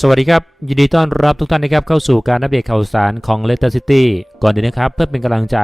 สวัสดีครับ ยินดีต้อนรับทุกท่านนะครับเข้าสู่การอัปเดตข่าวสารของ Leicester City ก่อนอื่นนะครับ เพื่อเป็นกำลังใจ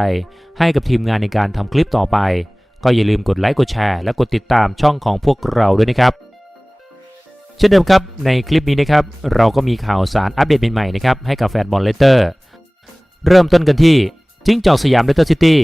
ให้กับทีมงานในการทำคลิปต่อไป ก็อย่าลืมกดไลค์กดแชร์และกดติดตามช่องของพวกเราด้วยนะครับเช่นเดิมครับในคลิปนี้นะครับเราก็มีข่าวสารอัปเดตใหม่ๆนะครับให้กับแฟนบอลเลสเตอร์เริ่มต้นกันที่จิ้งจอกสยามเลสเตอร์ซิตี้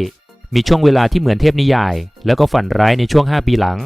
มีช่วงเวลาที่เหมือนเทพนิยาย แล้วก็ฝันร้ายในช่วง 5 ปีหลัง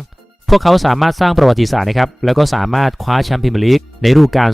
พวกเขาสามารถสร้างประวัติศาสตร์นะครับ แล้วก็สามารถคว้าแชมป์พรีเมียร์ลีกในฤดูกาล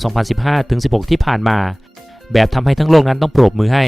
2015-16 ที่ผ่านมา แบบทำให้ทั้งโลกนั้นต้องปรบมือให้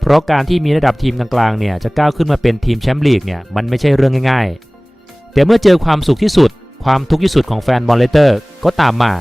เพราะการที่มีระดับทีมกลางๆเนี่ยจะก้าวขึ้นมาเป็นทีมแชมป์ลีกเนี่ยมันไม่ใช่เรื่องง่าย ๆ แต่เมื่อเจอความสุขที่สุด ความทุกข์ที่สุดของแฟนบอลเลสเตอร์ ก็ตามมา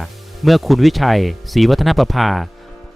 เมื่อคุณวิชัยศรีวัฒนประภา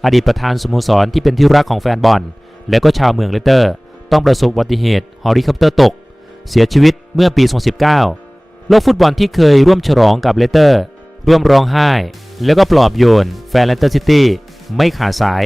อดีตประธานสโมสรที่เป็นที่รักของแฟนบอล และก็ชาวเมืองเลสเตอร์ ต้องประสบอุบัติเหตุฮอริคอปเตอร์ตก เสียชีวิตเมื่อปี 2019 โลกฟุตบอลที่เคยร่วมฉลองกับเลสเตอร์ ร่วมร้องไห้ แล้วก็ปลอบโยน แฟนเลสเตอร์ซิตี้ไม่ขาดสาย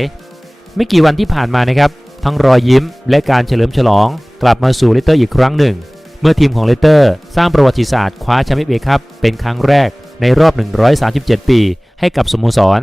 ไม่กี่วันที่ผ่านมานะครับ ทั้งรอยยิ้มและการเฉลิมฉลองกลับมาสู่เลสเตอร์อีกครั้งหนึ่ง เมื่อทีมของเลสเตอร์ สร้างประวัติศาสตร์คว้าแชมเป์เอฟเอคัพเป็นครั้งแรกในรอบ 137 ปี ให้กับสโมสร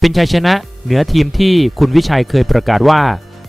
เป็นชัยชนะเหนือทีมที่คุณวิชัยเคยประกาศว่า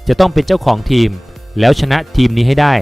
จะต้องเป็นเจ้าของทีม แล้วชนะทีมนี้ให้ได้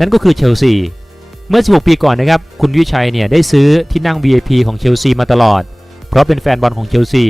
นั่นก็คือเชลซี เมื่อ 16 ปีก่อนนะครับ คุณวิชัยเนี่ยได้ซื้อที่นั่ง VIP ของเชลซีมาตลอด เพราะเป็นแฟนบอลของเชลซี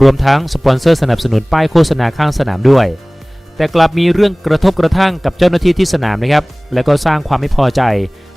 รวมทั้งสปอนเซอร์สนับสนุนป้ายโฆษณาข้างสนามด้วย แต่กลับมีเรื่องกระทบกระทั่งกับเจ้าหน้าที่ที่สนามนะครับ และก็สร้างความไม่พอใจ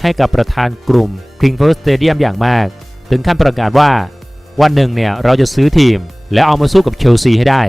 ให้กับประธานกลุ่ม King Power Stadium อย่างมาก ถึงขั้นประกาศว่า วันหนึ่งเนี่ยเราจะซื้อทีม และเอามาสู้กับเชลซีให้ได้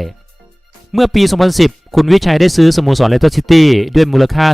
เมื่อปี 2010 คุณวิชัยได้ซื้อสโมสรเลสเตอร์ซิตี้ด้วยมูลค่า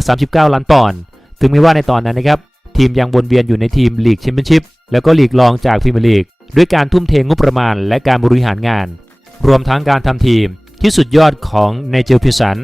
39 ล้านปอนด์ ถึงแม้ว่าในตอนนั้นนะครับ ทีมยังวนเวียนอยู่ในทีมลีกแชมเปี้ยนชิพแล้วก็ลีกรองจากพรีเมียร์ลีกด้วยการทุ่มเทงบประมาณและการบริหารงาน รวมทั้งการทำทีมที่สุดยอดของไนเจลพิสัน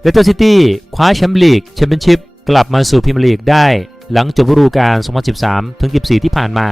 เลสเตอร์ซิตี้คว้าแชมป์ลีกแชมเปี้ยนชิพกลับมาสู่พรีเมียร์ลีกได้ หลังจบฤดูกาล 2013ถึง14 ที่ผ่านมา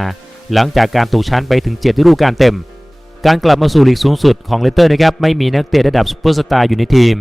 หลังจากการตกชั้นไปถึง 7 ฤดูกาลเต็ม การกลับมาสู่ลีกสูงสุดของเลสเตอร์นะครับไม่มีนักเตะระดับซุปเปอร์สตาร์อยู่ในทีม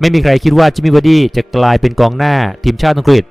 ไม่มีใครคิดว่าจิมมี่วาร์ดี้จะกลายเป็นกองหน้าทีมชาติอังกฤษ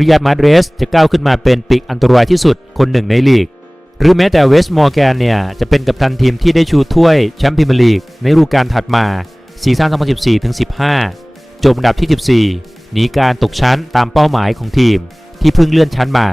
ริยาดมาดเรสจะก้าวขึ้นมาเป็นปีกอันตรายที่สุดคนหนึ่งในลีก หรือแม้แต่เวสต์มอร์แกนเนี่ย จะเป็นกัปตันทีมที่ได้ชูถ้วยแชมป์พรีเมียร์ลีก ในฤดูกาลถัดมาซีซั่น2014ถึง15 จบอันดับที่ 14 หนีการตกชั้นตามเป้าหมายของทีมที่เพิ่งเลื่อนชั้นมา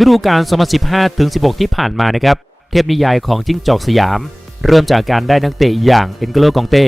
ฤดูกาล2015ถึง16 ที่ผ่านมานะครับ เทพนิยายของจิ้งจอกสยาม เริ่มจากการได้นักเตะอย่างเอ็นโกโลกองเต้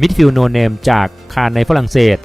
มิดฟิลโนเนมจากคานในฝรั่งเศส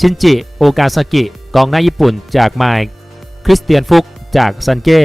ชินจิ โอกาซากิ กองหน้าญี่ปุ่นจากไมค์คริสเตียนฟุกจากซันเก้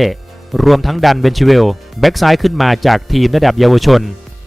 รวมทั้งดันเบนชิเวล แบ็กซ้ายขึ้นมาจากทีมระดับเยาวชน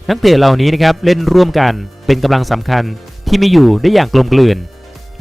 นักเตะเหล่านี้นะครับเล่นร่วมกันเป็นกำลังสำคัญที่มีอยู่ได้อย่างกลมกลืน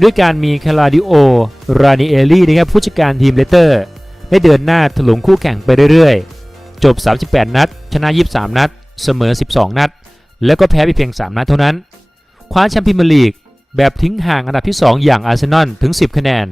ด้วยการมีคาราดิโอ รานิเอลี่นะครับผู้จัดการทีมเลสเตอร์ ได้เดินหน้าถลุงคู่แข่งไปเรื่อยๆ จบ 38 นัด ชนะ 23 นัด เสมอ 12 นัด แล้วก็แพ้ไปเพียง 3 นัดเท่านั้น คว้าแชมป์พรีเมียร์ลีก แบบทิ้งห่างอันดับที่ 2 อย่างอาร์เซนอลถึง 10 คะแนน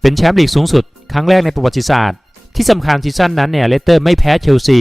เป็นแชมป์ลีกสูงสุด ครั้งแรกในประวัติศาสตร์ ที่สำคัญซีซั่นนั้นเนี่ยเลสเตอร์ไม่แพ้เชลซี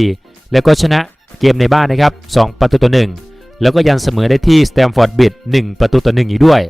แล้วก็ชนะเกมในบ้านนะครับ2ประตูต่อ1แล้วก็ยันเสมอได้ที่สแตมฟอร์ดบิด1ประตูต่อ1อีกด้วย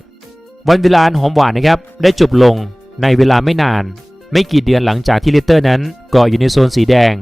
วันเวลาหอมหวานนะครับได้จบลงในเวลาไม่นาน ไม่กี่เดือนหลังจากที่เลสเตอร์นั้นเกาะอยู่ในโซนสีแดง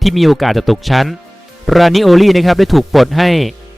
ที่มีโอกาสจะตกชั้น รานิโอลี่นะครับได้ถูกปลดให้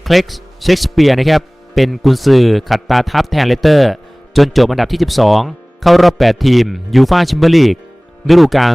เคล็กเชคสเปียร์นะครับ เป็นกุนซือขัดตาทับแทนเลสเตอร์ จนจบอันดับที่ 12 เข้ารอบ 8 ทีมยูฟาแชมเปี้ยนลีกฤดูกาล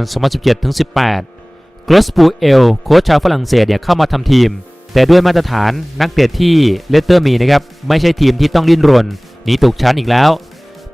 2017-18 กรอสปูเอลโค้ชชาวฝรั่งเศสเนี่ยเข้ามาทำทีม แต่ด้วยมาตรฐานนักเตะที่เลสเตอร์มีนะครับไม่ใช่ทีมที่ต้องดิ้นรนหนีตกชั้นอีกแล้ว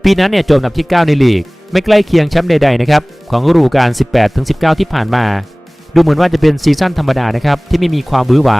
ปีนั้นเนี่ยจบอันดับที่ 9 ในลีก ไม่ใกล้เคียงแชมป์ใดๆนะครับของฤดูกาล 18-19 ที่ผ่านมา ดูเหมือนว่าจะเป็นซีซั่นธรรมดานะครับที่ไม่มีความหวือหวา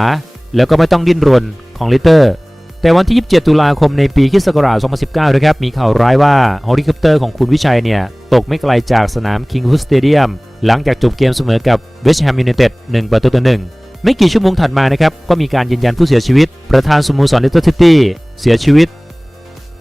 แล้วก็ไม่ต้องดิ้นรนของเลสเตอร์ แต่วันที่ 27 ตุลาคมในปีคิศกราช2019 นะครับ มีข่าวร้ายว่าเฮอริคอปเตอร์ของคุณวิชัยเนี่ย ตกไม่ไกลจากสนาม King h o o d Stadium หลังจากจบเกมเสมอกับ West Ham United 1ประตูต่อ1ไม่กี่ชั่วโมงถัดมานะครับ ก็มีการยืนยันผู้เสียชีวิต ประธานสโมสรเลสเตอร์ซิตี้เสียชีวิต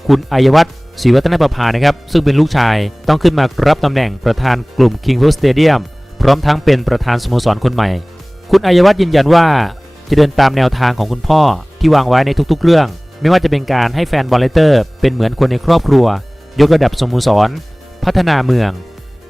คุณอัยวัฒน์ศรีวัฒนประภานะครับ ซึ่งเป็นลูกชายต้องขึ้นมารับตำแหน่งประธานกลุ่ม King h o o d Stadium พร้อมทั้งเป็นประธานสโมสรคนใหม่ คุณอัยวัฒน์ยืนยันว่า จะเดินตามแนวทางของคุณพ่อที่วางไว้ในทุกๆ เรื่อง ไม่ว่าจะเป็นการให้แฟนบอลเลเตอร์ เป็นเหมือนคนในครอบครัว ยกระดับสโมสร พัฒนาเมือง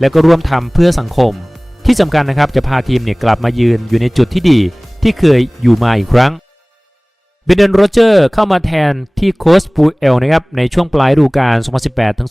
แล้วก็ร่วมทำเพื่อสังคม ที่สำคัญนะครับจะพาทีมเนี่ยกลับมายืนอยู่ในจุดที่ดีที่เคยอยู่มาอีกครั้งเบเดนโรเจอร์เข้ามาแทนที่โค้ชปูเอลนะครับในช่วงปลายฤดูกาล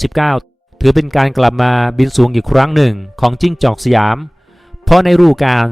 2018-19 ถือเป็นการกลับมาบินสูงอีกครั้งหนึ่งของจิ้งจอกสยาม เพราะในฤดูกาล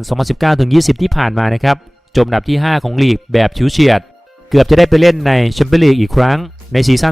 2019-20 ที่ผ่านมานะครับ จบอันดับที่ 5 ของลีกแบบฉิวเฉียด เกือบจะได้ไปเล่นในแชมเปี้ยนลีกอีกครั้งในซีซั่น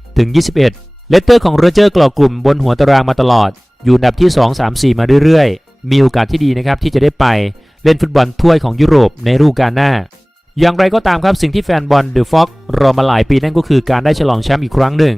2020-21 เลตเตอร์ของโรเจอร์กล่อกลุ่มบนหัวตารางมาตลอด อยู่อันดับที่ 2 3 4 มาเรื่อยๆ มีโอกาสที่ดีนะครับที่จะได้ไปเล่นฟุตบอลถ้วยของยุโรปในฤดูกาลหน้า อย่างไรก็ตามครับสิ่งที่แฟนบอลเดอะฟ็อกรอมาหลายปีนั่นก็คือการได้ฉลองแชมป์อีกครั้งหนึ่ง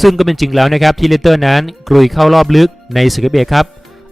ซึ่งก็เป็นจริงแล้วนะครับที่เลสเตอร์นั้นกลุยเข้ารอบลึกในศึกเอฟเอครับ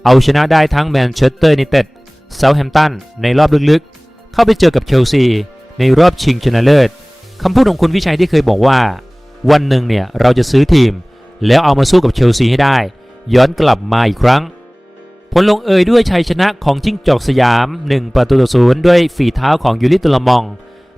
เอาชนะได้ทั้งแมนเชสเตอร์ยูไนเต็ดเซาท์แฮมป์ตันในรอบลึกๆ เข้าไปเจอกับเชลซีในรอบชิงชนะเลิศคำพูดของคุณวิชัยที่เคยบอกว่า วันหนึ่งเนี่ยเราจะซื้อทีม แล้วเอามาสู้กับเชลซีให้ได้ ย้อนกลับมาอีกครั้ง ผลลงเอยด้วยชัยชนะของจิ้งจอกสยาม 1 ประตูต่อศูนย์ด้วยฝีเท้าของยูริตุลมอง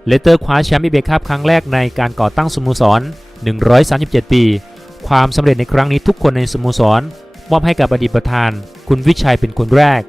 เลสเตอร์คว้าแชมป์เอเบคัพครั้งแรกในการก่อตั้งสโมสร 137 ปี ความสำเร็จในครั้งนี้ทุกคนในสโมสรมอบให้กับอดีตประธาน คุณวิชัยเป็นคนแรก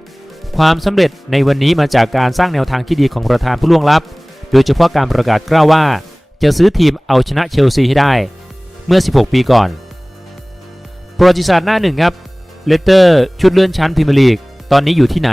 ความสำเร็จในวันนี้มาจากการสร้างแนวทางที่ดีของประธานผู้ล่วงลับ โดยเฉพาะการประกาศกล้าวว่า จะซื้อทีมเอาชนะเชลซีให้ได้ เมื่อ 16 ปีก่อน ประวัติศาสตร์หน้าหนึ่งครับ เลสเตอร์ชุดเลื่อนชั้นพรีเมียร์ลีก ตอนนี้อยู่ที่ไหน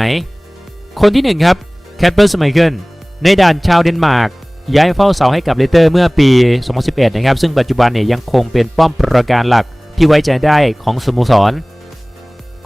คนที่หนึ่งครับแคทเปอร์สไมเคิลในด่านชาวเดนมาร์กย้ายเฝ้าเสาให้กับเลสเตอร์เมื่อปี 2011 นะครับ ซึ่งปัจจุบันเนี่ยยังคงเป็นป้อมประการหลักที่ไว้ใจได้ของสโมสร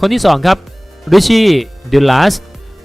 คนที่2ครับ ริชี่เดลัส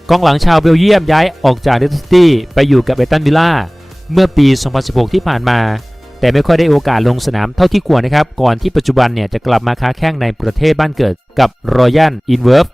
กองหลังชาวเบลเยียมย้ายออกจากเลสเตอร์ซิตี้ไปอยู่กับเอตันวิลล่าเมื่อปี 2016 ที่ผ่านมา แต่ไม่ค่อยได้โอกาสลงสนามเท่าที่ควรนะครับ ก่อนที่ปัจจุบันเนี่ยจะกลับมาค้าแข้งในประเทศบ้านเกิดกับรอยัลอินเวิร์ฟ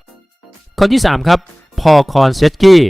คนที่ 3 ครับ พอคอนเซสกี้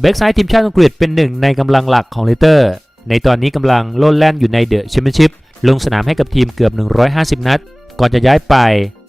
แบ็กซ้ายทีมชาติอังกฤษเป็นหนึ่งในกำลังหลักของเลสเตอร์ ในตอนนี้กำลังโลดแล่นอยู่ในเดอะแชมเปี้ยนชิพลงสนามให้กับทีมเกือบ 150 นัด ก่อนจะย้ายไป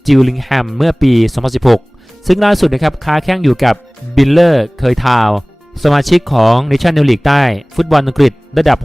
จิลลิงแฮมเมื่อปี 2016 ซึ่งล่าสุดนะครับค้าแข้งอยู่กับบิลเลอร์เคยทาวน์สมาชิกของเนชั่นแนลลีกใต้ ฟุตบอลอังกฤษระดับ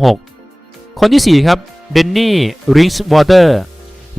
6 คนที่ 4 ครับเดนนี่ริงส์วอเตอร์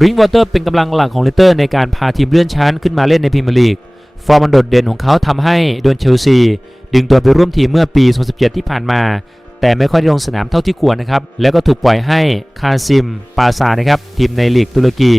ริงส์วอเตอร์เป็นกำลังหลักของเลสเตอร์ในการพาทีมเลื่อนชั้นขึ้นมาเล่นในพรีเมียร์ลีกฟอร์มมันโดดเด่นของเขาทำให้โดนเชลซี ดึงตัวไปร่วมทีมเมื่อปี 2017 ที่ผ่านมา แต่ไม่ค่อยได้ลงสนามเท่าที่ควรนะครับ แล้วก็ถูกปล่อยให้คาซิม ปาซานะครับทีมในลีกตุรกี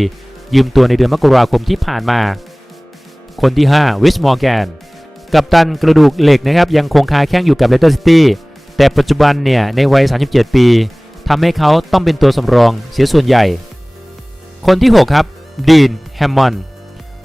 ยืมตัวในเดือนมกราคมที่ผ่านมา คนที่ 5 วิสมอร์แกน กัปตันกระดูกเหล็กนะครับยังคงคาแข้งอยู่กับเลสเตอร์ซิตี้ แต่ปัจจุบันเนี่ยในวัย 37 ปีทำให้เขาต้องเป็นตัวสำรองเสียส่วนใหญ่ คนที่ 6 ครับดีนแฮมมอนด์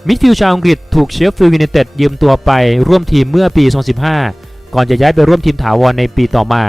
มิดฟิลด์ชาวอังกฤษถูกเชฟฟิลด์ยูไนเต็ดยืมตัวไปร่วมทีมเมื่อปี 2015 ก่อนจะย้ายไปร่วมทีมถาวรในปีต่อมา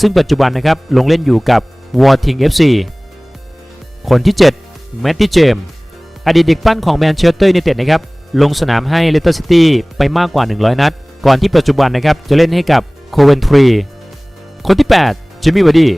ซึ่งปัจจุบันนะครับลงเล่นอยู่กับวอร์ทิง FC คนที่ 7 แมตติเจมอดีตเด็กปั้นของแมนเชสเตอร์ยูไนเต็ดนะครับ ลงสนามให้เลสเตอร์ซิตี้ไปมากกว่า 100 นัด ก่อนที่ปัจจุบันนะครับจะเล่นให้กับโคเวนทรีคนที่ 8 จิมมี่วาร์ดี้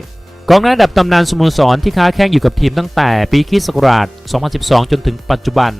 กองหน้าดับตำนานสโมสรที่ค้าแข่งอยู่กับทีมตั้งแต่ปีคริสต์ศักราช 2012 จนถึงปัจจุบัน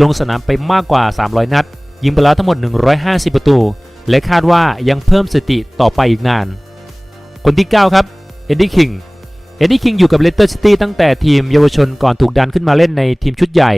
ลงสนามไปมากกว่า 300 นัด ยิงไปแล้วทั้งหมด 150 ประตู และคาดว่ายังเพิ่มสติต่อไปอีกนาน คนที่ 9 ครับ เอ็ดดี้คิง เอ็ดดี้คิงอยู่กับเลสเตอร์ซิตี้ตั้งแต่ทีมเยาวชนก่อนถูกดันขึ้นมาเล่นในทีมชุดใหญ่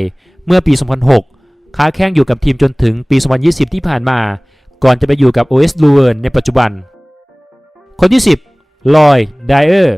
เมื่อปี 2006 ค้าแข่งอยู่กับทีมจนถึงปี 2020 ที่ผ่านมา ก่อนจะไปอยู่กับ OS l u w e r n ในปัจจุบัน คนที่ 10 ลอยไดเออร์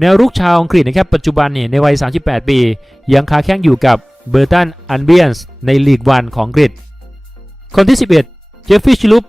แนวรุกชาวอังกฤษนะครับปัจจุบันเนี่ยในวัย 38 ปี ยังค้าแข่งอยู่กับเบอร์ตันอันเบียนส์ในลีกวันของอังกฤษ คนที่ 11 เจฟฟี่ชิลุป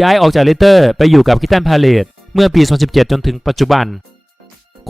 ย้ายออกจากเลสเตอร์ไปอยู่กับคิตันพาเลตเมื่อปี 2017 จนถึงปัจจุบัน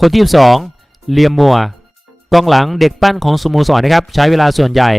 คนที่ 12 เลียมมัวกองหลังเด็กปั้นของสโมสรนะครับใช้เวลาส่วนใหญ่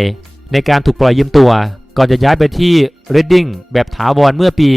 ในการถูกปล่อยยืมตัว ก่อนจะย้ายไปที่เรดดิ้งแบบถาวรเมื่อปี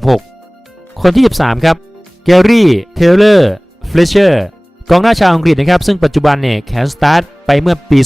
2016 คนที่ 13 ครับแกรี่ เทเลอร์ เฟลเชอร์ กองหน้าชาวอังกฤษนะครับ ซึ่งปัจจุบันเนี่ยแขนสตาร์ทไปเมื่อปี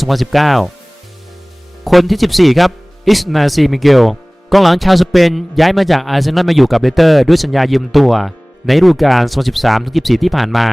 2019 คนที่ 14 ครับ อิสนาซี มิเกล กองหลังชาวสเปนย้ายมาจากอาร์เซนอลมาอยู่กับเลเตอร์ ด้วยสัญญายืมตัว ในฤดูกาล 2013-14 ที่ผ่านมา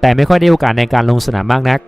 แต่ไม่ค่อยได้โอกาสในการลงสนามมากนัก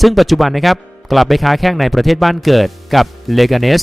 ซึ่งปัจจุบันนะครับ กลับไปค้าแข้งในประเทศบ้านเกิดกับเลกาเนส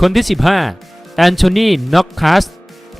คนที่ 15 แอนโทนีน็อกคัส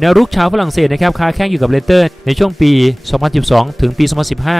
แนวรุกชาวฝรั่งเศสนะครับค้าแข้งอยู่กับเลสเตอร์ ในช่วงปี 2012 ถึงปี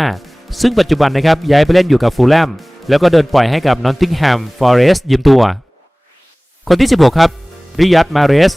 2015 ซึ่งปัจจุบันนะครับย้ายไปเล่นอยู่กับฟูลแลมแล้วก็เดินปล่อยให้กับนอตติงแฮมฟอเรสต์ยืมตัว คนที่ 16 ครับ ริยัตมาเรส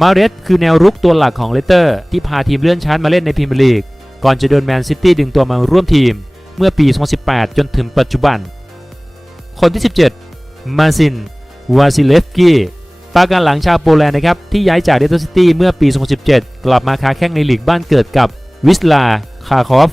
มาเรสคือแนวรุกตัวหลักของเลสเตอร์ ที่พาทีมเลื่อนชั้นมาเล่นในพรีเมียร์ลีก ก่อนจะโดนแมนซิตี้ดึงตัวมาร่วมทีม เมื่อปี 2018 จนถึงปัจจุบัน คนที่ 17 มาซิน วาซิเลฟกี้ปาการหลังชาวโปแลนด์นะครับ ที่ย้ายจากเดตซิตี้เมื่อปี 2017 กลับมาค้าแข้งในลีกบ้านเกิดกับวิสลา คาคอฟ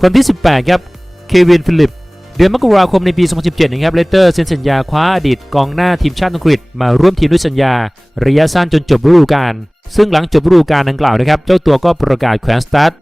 คนที่ 18 ครับ เควิน ฟิลิป เดือนมกราคมในปี 2017 นะครับ เลสเตอร์เซ็นสัญญาคว้าอดีตกองหน้าทีมชาติอังกฤษ มาร่วมทีมด้วยสัญญา ระยะสั้นจนจบฤดูกาล ซึ่งหลังจบฤดูกาลดังกล่าวนะครับ เจ้าตัวก็ประกาศแขวนสตาร์ท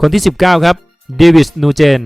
คนที่ 19 ครับ เดวิส นูเจน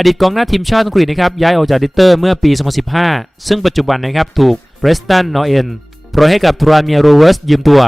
อดีตกองหน้าทีมชาติอังกฤษนะครับย้ายออกจากเลสเตอร์เมื่อปี 2015 ซึ่งปัจจุบันนะครับถูกเบรสตันนอเอ็นปล่อยให้กับทรานเมียโรเวอร์สยืมตัว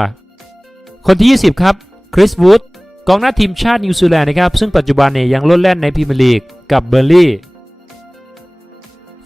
คนที่ 20 ครับคริสวูดกองหน้าทีมชาตินิวซีแลนด์นะครับซึ่งปัจจุบันเนี่ยยังลดแล่นในพรีเมียร์ลีกกับเบอร์ลี่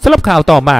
สำหรับข่าวต่อมา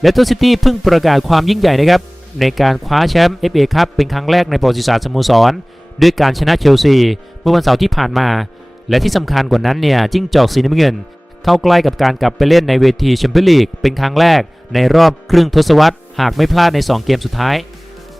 เลสเตอร์ซิตี้เพิ่งประกาศความยิ่งใหญ่นะครับในการคว้าแชมป์ FA คัพเป็นครั้งแรกในประวัติศาสตร์สโมสร ด้วยการชนะเชลซี เมื่อวันเสาร์ที่ผ่านมา และที่สำคัญกว่านั้นเนี่ยจิ้งจอกสีน้ำเงิน เข้าใกล้กับการกลับไปเล่นในเวทีแชมเปี้ยนลีกเป็นครั้งแรกในรอบครึ่งทศวรรษหากไม่พลาดใน 2 เกมสุดท้าย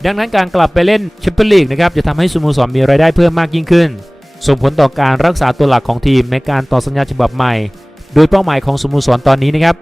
ดังนั้นการกลับไปเล่นแชมเปี้ยนลีกนะครับจะทำให้สโมสรมีรายได้เพิ่มมากยิ่งขึ้น ส่งผลต่อการรักษาตัวหลักของทีมในการต่อสัญญาฉบับใหม่ โดยเป้าหมายของสโมสรตอนนี้นะครับ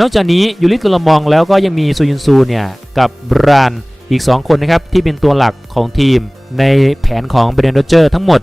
นอกจากนี้ยูริตลมองแล้วก็ยังมีซูยุนซูเนี่ยกับบรานอีก 2 คนนะครับที่เป็นตัวหลักของทีมในแผนของเบรนโดเจอร์ทั้งหมด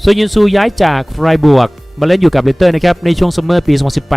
โซยุนซูย้ายจากไฟบวก มาเล่นอยู่กับเลสเตอร์นะครับในช่วงซัมเมอร์ปี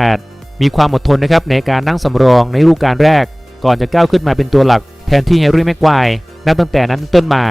2018 มีความอดทนนะครับในการนั่งสำรองในฤดูกาลแรก ก่อนจะก้าวขึ้นมาเป็นตัวหลักแทนที่แฮร์รี่แม็กควายนับตั้งแต่นั้นต้นมา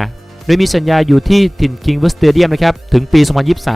โดยมีสัญญาอยู่ที่ถิ่นคิงเวสเตเดียมนะครับถึงปี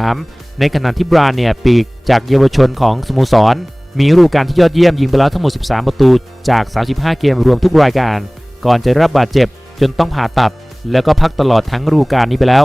2023 ในขณะที่บรานเนี่ยปีกจากเยาวชนของสโมสร มีฤดูกาลที่ยอดเยี่ยมยิงไปแล้วทั้งหมด 13 ประตูจาก 35 เกมรวมทุกรายการ ก่อนจะรับบาดเจ็บจนต้องผ่าตัด แล้วก็พักตลอดทั้งฤดูกาลนี้ไปแล้ว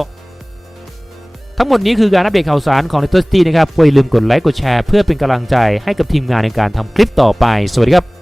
ทั้งหมดนี้คือการอัปเดตข่าวสารของ Leicester City นะครับอย่าลืมกดไลค์กดแชร์เพื่อเป็นกำลังใจให้กับทีมงานในการทำคลิปต่อไป สวัสดีครับ